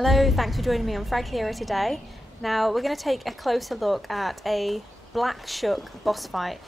Hello, thanks for joining me on FragHero today. Now we're going to take a closer look at a Black Shuck boss fight.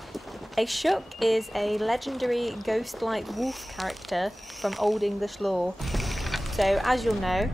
A Shuck is a legendary ghost-like wolf character from Old English lore. So as you'll know,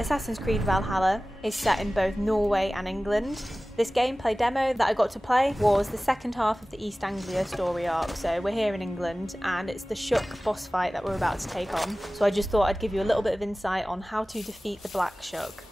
Assassin's Creed Valhalla is set in both Norway and England. This gameplay demo that I got to play was the second half of the East Anglia story arc, so we're here in England and it's the Shuck boss fight that we're about to take on. So I just thought I'd give you a little bit of insight on how to defeat the Black Shuck.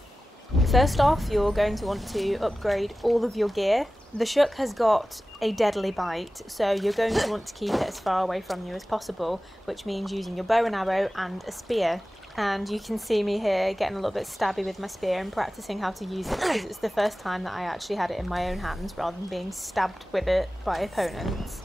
First off, you're going to want to upgrade all of your gear. The Shuck has got a deadly bite, so you're going to want to keep it as far away from you as possible, which means using your bow and arrow and a spear and you can see me here getting a little bit stabby with my spear and practicing how to use it because it's the first time that I actually had it in my own hands rather than being stabbed with it by opponents.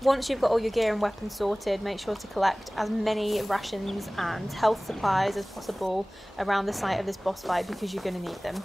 Once you've got all your gear and weapons sorted, make sure to collect as many rations and health supplies as possible around the site of this boss fight because you're going to need them.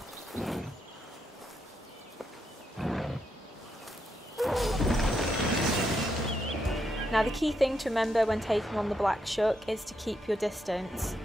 Now the key thing to remember when taking on the Black Shuck is to keep your distance.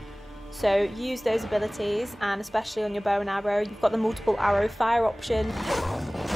So use those abilities and especially on your bow and arrow, you've got the multiple arrow fire option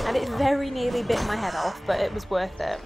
and it very nearly bit my head off but it was worth it.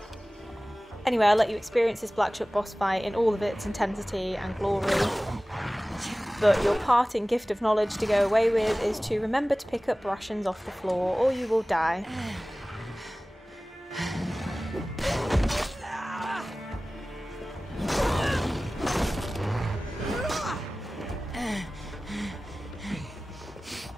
Anyway, I'll let you experience this Black Shuck boss fight in all of its intensity and glory. But your parting gift of knowledge to go away with is to remember to pick up rations off the floor or you will die.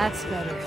That's better.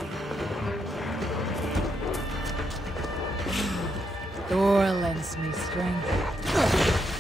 Thor lends me strength.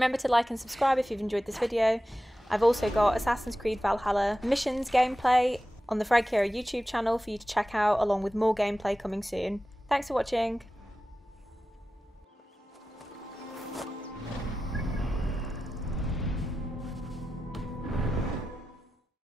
Remember to like and subscribe if you've enjoyed this video. I've also got Assassin's Creed Valhalla missions gameplay on the FragHero YouTube channel for you to check out along with more gameplay coming soon. Thanks for watching.